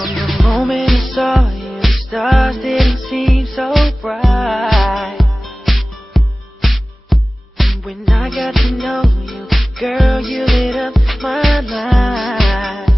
From the moment I saw you, the stars didn't seem so bright. And when I got to know you, girl, you lit up my life.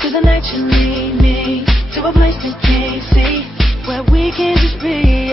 To the night you need me, to a place they can't see, where we can just be.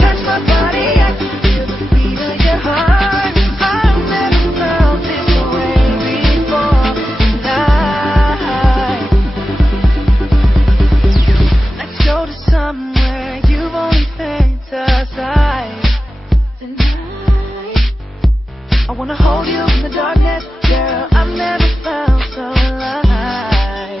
I wanna hold you in the darkness, girl. I've never felt so alive.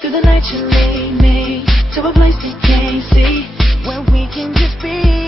Through the night you lead me to a place you can't see, where we can just be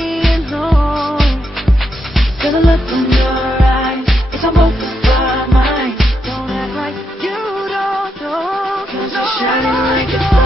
the look in your eyes, it's all both by mine. Don't act like you don't know. Cause you're shining like a star.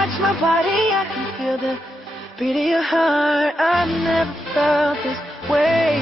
touch my body, I can feel the beat of your heart. I've never felt this way.